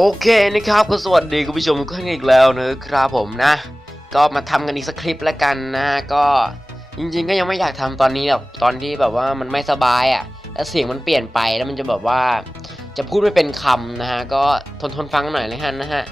โอเคนะครับก็สวัสดีคุณผู้ชมทุกท่านอีกแล้วนะครับผมนะ ก็มาทำกันอีกสักคลิปแล้วกันนะก็จริงๆก็ยังไม่อยากทำตอนนี้หรอกตอนที่แบบว่ามันไม่สบายอะ่ะ แล้วเสียงมันเปลี่ยนไปแล้วมันจะแบบว่าจะพูดไม่เป็นคำนะฮะก็ทนทนๆฟังหน่อยเลยฮะนะฮะ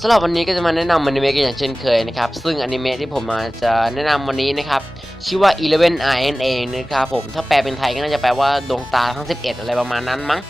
สำหรับวันนี้ก็จะมาแนะนำอนิเมะกันอย่างเช่นเคยนะครับ ซึ่งอนิเมะที่ผมมาจะแนะนำวันนี้นะครับ ชื่อว่า Eleven Eye นั่นเองนะครับผมถ้าแปลเป็นไทยก็น่าจะแปลว่าดวงตาทั้ง 11 อะไรประมาณนั้นมั้ง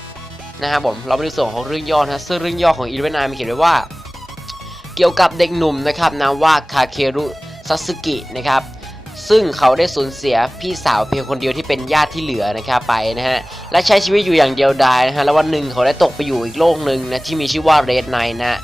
นะครับผมเราไปดูส่วนของเรื่องย่อนะซึ่งเรื่องย่อของอีเวนต์ไมีเขียนไว้ว่า เกี่ยวกับเด็กหนุ่มนะครับนามว่าคาเครุซัสึกินะครับซึ่งเขาได้สูญเสียพี่สาวเพียงคนเดียวที่เป็นญาติที่เหลือนะครับไปนะฮะและใช้ชีวิตอยู่อย่างเดียวดายนะฮะแล้ววันหนึ่งเขาได้ตกไปอยู่อีกโลกหนึ่งนะที่มีชื่อว่าเรดไนนะ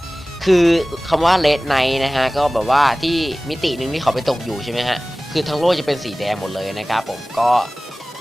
คือคำว่าเรดไนนะฮะก็แบบว่าที่มิติหนึ่งที่เขาไปตกอยู่ใช่ไหมฮะคือทั้งโลกจะเป็นสีแดงหมดเลยนะครับผมก็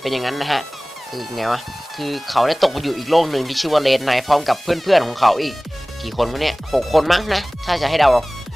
เป็นอย่างนั้นนะฮะคือไงวะ คือเขาได้ตกไปอยู่อีกโลกหนึ่งที่ชื่อว่าเลนไนพร้อมกับเพื่อนๆของเขาอีก กี่คนวะเนี่ยหกคนมั้งนะ ถ้าจะให้เดา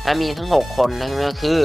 นะมีทั้ง 6 คนนะก็คือ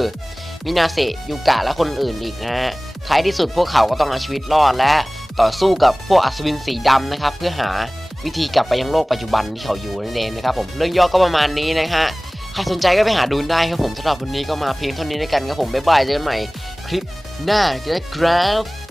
มินาเซยูกะและคนอื่นอีกนะฮะท้ายที่สุดพวกเขาก็ต้องเอาชีวิตรอดและต่อสู้กับพวกอัศวินสีดำนะครับ เพื่อหาวิธีกลับไปยังโลกปัจจุบันที่เขาอยู่นั่นเองนะครับผมเรื่องย่อก็ประมาณนี้นะฮะใครสนใจก็ไปหาดูได้ครับผมสำหรับวันนี้ก็มาเพียงเท่านี้ด้วยกันครับผมบ๊ายบายเจอกันใหม่คลิปหน้ากันนะครับ